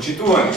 Почитувани,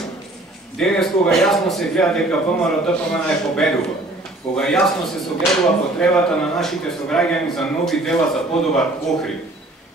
денес кога јасно се гледа дека ВМРО ДПМН е победува, кога јасно се согледува потребата на нашите сограѓани за нови дела за подобар Охрид,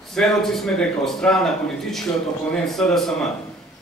сведоци сме дека од страна на политичкиот опонент СДСМ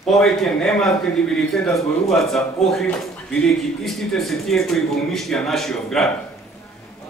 повеќе немаат кредибилитет да зборуваат за Охрид, бидејќи истите се тие кои го уништија нашиот град.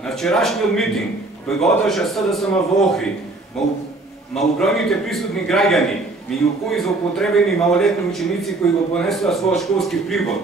На вчерашниот митинг кој го одржа СДСМ во Охрид, малобројните присутни граѓани, меѓу кои злоупотребени малолетни ученици кои го понесува својот школски прибор,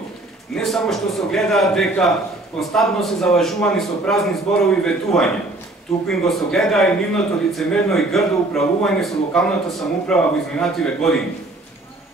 не само што се гледаат дека константно се залажувани со празни зборови и ветувања, туку им го согледа и нивното лицемерно и грдо управување со локалната самоуправа во изминативе години.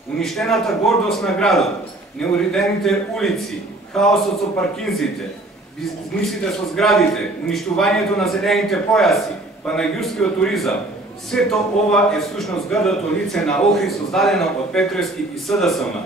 Уништената гордост на градот, неуредените улици, хаосот со паркинзите, бизнисите со зградите, уништувањето на зелените појаси, па туризам, Сето ова е всушност грдото лице на Охри создадено од Петрески и СДСМ,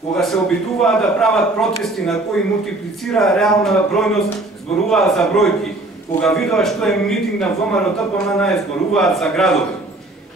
кога се обидуваа да прават протести на кои мултиплицира реална бројност, зборуваа за бројки, кога видоа што е митинг на ВМРО ТПМН, зборуваат за градови.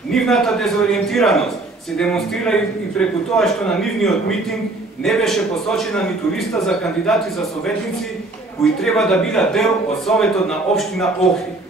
Нивната дезориентираност се демонстрира и преку тоа што на нивниот митинг не беше посочена ниту листа за кандидати за советници кои треба да бидат дел од Советот на Обштина Охрид.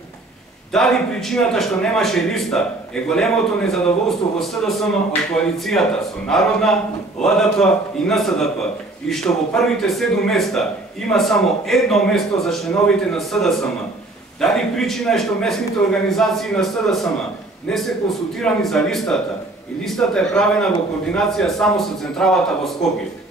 Дали причината што немаше листа е големото незадоволство во СДСМ од коалицијата со Народна, ЛДП и НСДП и што во првите седум места има само едно место за членовите на СДСМ. Дали причина е што местните организации на СДСМ не се консултирани за листата и листата е правена во координација само со централата во Скопје.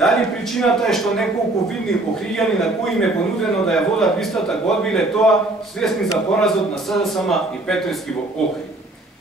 Дали причината е што неколку видни охриѓани на кои им е понудено да ја водат листата го одбиле тоа, свесни за поразот на СДСМ и Петрески во Охрид.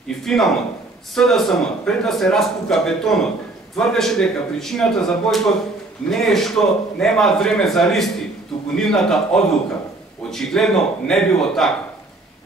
И финално, СДСМ, пред да се распука бетонот, тврдеше дека причината за бојкот не е што немаат време за листи, туку нивната одлука. Очигледно не било така.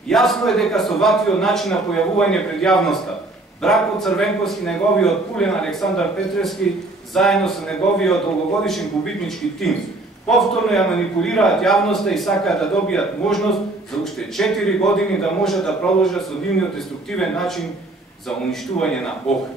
Јасно е дека со ваквиот начин на појавување пред јавноста, Драко Црвенковски, неговиот пулен Александар Петрески, заедно со неговиот долгогодишен губитнички тим, повторно ја манипулираат јавноста и сакаат да добијат можност за уште 4 години да може да продолжат со нивниот деструктивен начин за уништување на Охрид.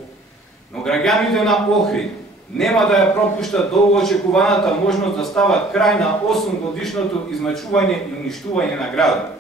Но граѓаните на Охрид нема да ја пропуштат долго очекуваната можност да стават крај на 8 годишното измачување и уништување на градот.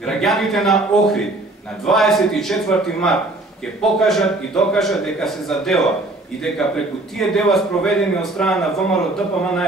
Граѓаните на Охрид на 24 март ќе покажат и докажат дека се задела и дека преку тие дела спроведени од страна на ВМРО ДПМН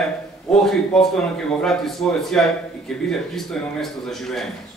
Охрид повторно ќе го врати својот сјај и ќе биде пристојно место за живење.